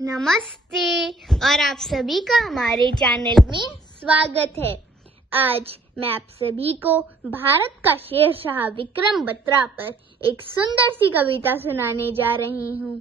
नमस्ते और आप सभी का हमारे चैनल में स्वागत है। आज मैं आप सभी को भारत का शेर शाह विक्रम बत्रा पर एक सुंदर सी कविता सुनाने जा रही हूँ।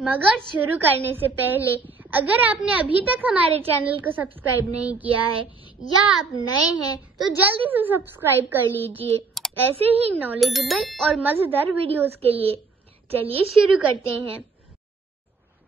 मगर शुरू करने से पहले, अगर आपने अभी तक हमारे चैनल को सब्सक्राइब नहीं किया है या आप नए हैं तो जल्दी से सब्सक्राइब कर लीजिए। ऐसे ही नॉलेजेबल और मज़ेदार वीडियोस के लिए। चलिए शुरू करते हैं।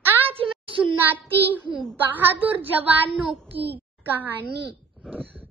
आज मैं सुनाती हूँ बहादुर जवानों की कहानी।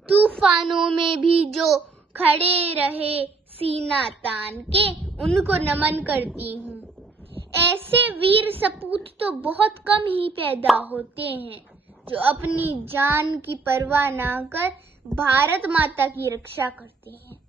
तूफानों में भी जो खड़े रहे सीना तान के, उनको नमन करती हूँ। ऐसे वीर सपूत तो बहुत कम ही पैदा होते हैं, जो अपनी जान की परवाह ना कर भारत माता की रक्षा करते हैं।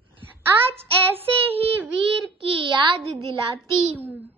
आज ऐसे ही वीर की याद दिलाती हूँ।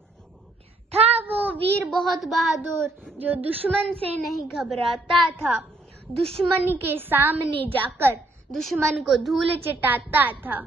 था वो वीर बहुत बहादुर, जो दुश्मन से नहीं घबराता था। दुश्मन के सामने जाकर दुश्मन को धूल चटाता था।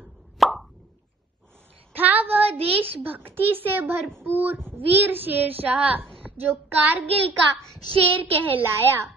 था वह देशभक्ति से भरपूर वीर शेर शाह जो कारगिल का शेर कहलाया।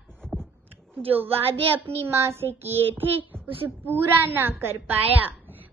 जो वादे अपनी माँ से किए थे, उसे पूरा ना कर पाया।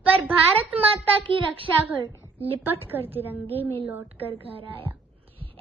पर भारत माता की रक्षा कर लिपट कर तिरंगे में लौट कर घर आया।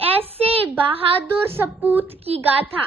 ऐसे बहादुर सपूत की गाथा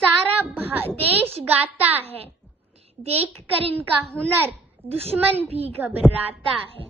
सारा देश गाता है। देखकर इनका हुनर दुश्मन भी घबराता है।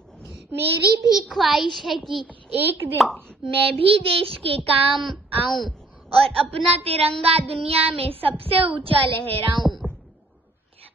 मेरी भी ख्वाहिश है कि एक दिन मैं भी देश के काम आऊँ और अपना तिरंगा दुनिया में सबसे ऊँचा लहराऊं।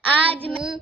आज मैं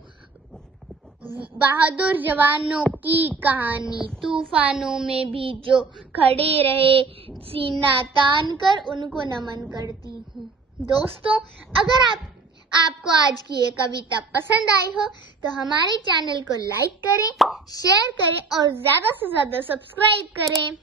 बहादुर जवानों की कहानी, तूफानों में भी जो खड़े रहे, सीना तान कर उनको नमन करती हूँ। दोस्तों, अगर आप, आपको आज की ये कविता पसंद आई हो तो हमारे चैनल को लाइक करें, शेयर करें और ज़्यादा से ज़्यादा सब्सक्राइब करें।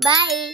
बाय।